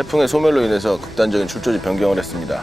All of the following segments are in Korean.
태풍의 소멸로 인해서 극단적인 출조지 변경을 했습니다.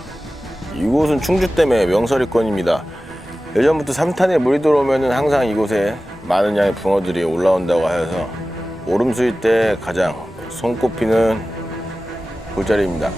이곳은 충주댐의 명설이권입니다. 예전부터 삼탄에 물이 들어오면 항상 이곳에 많은 양의 붕어들이 올라온다고 하여서 오름수위 때 가장 손꼽히는 골자리입니다.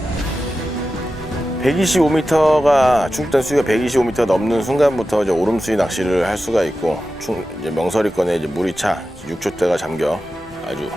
125m가 충주댐 수위가 125m 넘는 순간부터 이제 오름수위 낚시를 할 수가 있고 충, 이제 명설이권에 이제 물이 차 6초대가 잠겨 아주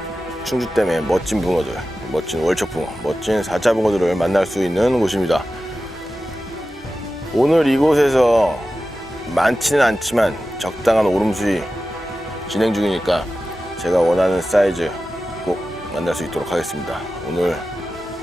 충주댐의 멋진 붕어들, 멋진 월척붕어, 멋진 사자 붕어들을 만날 수 있는 곳입니다. 오늘 이곳에서 많지는 않지만 적당한 오름수위 진행 중이니까 제가 원하는 사이즈 꼭 만날 수 있도록 하겠습니다. 오늘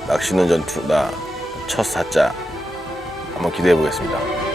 낚시는 전투 나 첫 사자 한번 기대해 보겠습니다.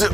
나이스!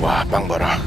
와, 빵 봐라.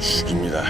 죽입니다.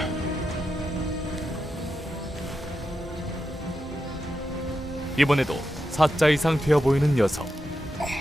이번에도 사자 이상 되어 보이는 녀석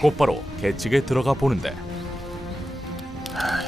곧바로 개측에 들어가 보는데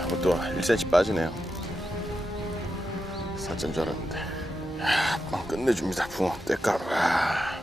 이것도 1cm 빠지네요. 사자인 줄 알았는데. 야, 빵 끝내줍니다. 붕어 때깔. 와.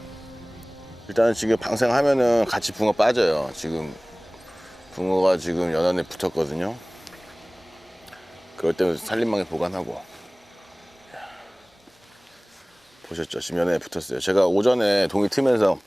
일단 지금 방생하면은 같이 붕어 빠져요. 지금 붕어가 지금 연안에 붙었거든요. 그럴 때는 살림망에 보관하고. 야. 보셨죠? 연안에 붙었어요. 제가 오전에 동이 트면서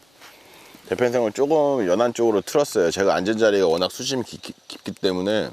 대편성을 조금 연안 쪽으로 틀었어요. 제가 앉은 자리가 워낙 수심이 깊, 깊기 때문에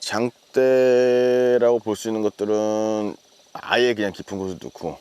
장대라고 볼 수 있는 것들은 아예 그냥 깊은 곳에 놓고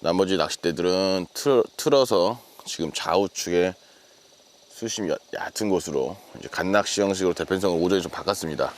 나머지 낚싯대들은 틀, 틀어서 지금 좌우측에 수심이 얕- 얕은 곳으로 이제 갓낚시 형식으로 대편성을 오전에 좀 바꿨습니다.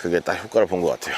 그게 딱 효과를 본 것 같아요.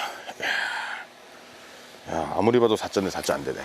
야, 아무리 봐도 4자인데 4자 안 되네.